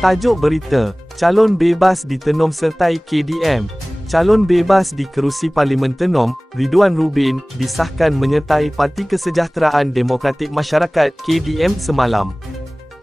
Tajuk berita, calon bebas di Tenom sertai KDM. Calon bebas di kerusi Parlimen Tenom, Ridwan Rubin, disahkan menyertai Parti Kesejahteraan Demokratik Masyarakat KDM semalam.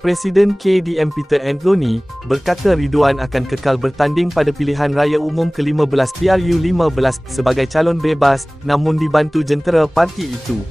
Presiden KDM Peter Anthony, berkata Ridwan akan kekal bertanding pada pilihan raya umum ke-15 PRU 15 sebagai calon bebas, namun dibantu jentera parti itu.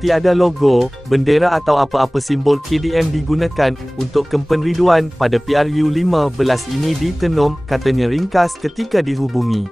Tiada logo, bendera atau apa-apa simbol KDM digunakan untuk kempen Ridwan pada PRU 15 ini ditenom, katanya ringkas ketika dihubungi.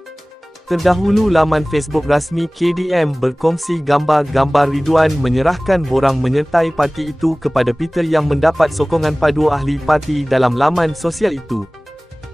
Terdahulu laman Facebook rasmi KDM berkongsi gambar-gambar Ridwan menyerahkan borang menyertai parti itu kepada Peter yang mendapat sokongan padu ahli parti dalam laman sosial itu.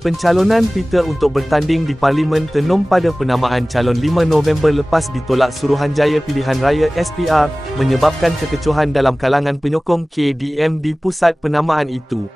Pencalonan Peter untuk bertanding di Parlimen Tenom pada penamaan calon 5 November lepas ditolak Suruhanjaya Pilihan Raya SPR, menyebabkan kekecohan dalam kalangan penyokong KDM di pusat penamaan itu.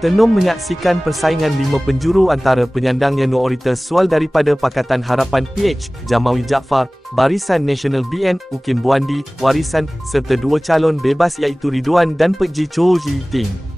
Tenom menyaksikan persaingan lima penjuru antara penyandangnya Noorita Sual daripada Pakatan Harapan PH, Jamawi Jaafar, Barisan Nasional BN, Ukim Buandi, Warisan, serta dua calon bebas iaitu Ridwan dan Pekji Cho Ji Ting.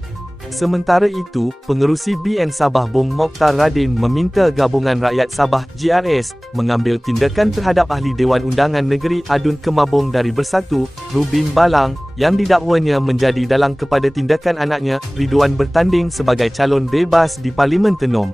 Sementara itu, pengerusi BN Sabah Bong Mokhtar Radin meminta Gabungan Rakyat Sabah GRS mengambil tindakan terhadap Ahli Dewan Undangan Negeri Adun Kemabong dari Bersatu, Rubin Balang, yang didakwanya menjadi dalang kepada tindakan anaknya, Ridwan bertanding sebagai calon bebas di Parlimen Tenom.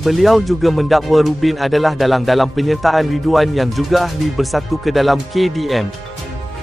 Beliau juga mendakwa Rubin adalah dalang-dalam penyertaan Ridwan yang juga ahli bersatu ke dalam KDM.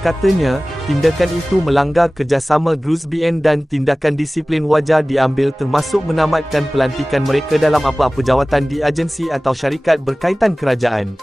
Katanya, tindakan itu melanggar kerjasama GRUSBN dan tindakan disiplin wajar diambil termasuk menamatkan pelantikan mereka dalam apa-apa jawatan di agensi atau syarikat berkaitan kerajaan.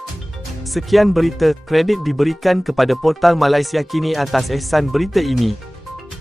Sekian berita, kredit diberikan kepada portal Malaysia Kini atas ehsan berita ini.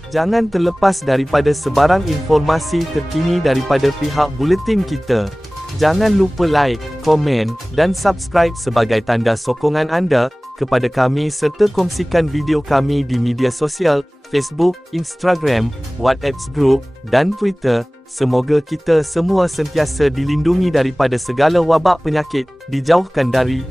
Jangan terlepas daripada sebarang informasi terkini daripada pihak buletin kita. Jangan lupa like, komen, dan subscribe sebagai tanda sokongan anda kepada kami serta kongsikan video kami di media sosial, Facebook, Instagram, WhatsApp group, dan Twitter. Semoga kita semua sentiasa dilindungi daripada segala wabak penyakit, dijauhkan dari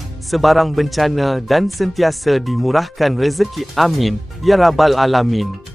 sebarang bencana dan sentiasa dimurahkan rezeki. Amin. Ya Rabbal Alamin.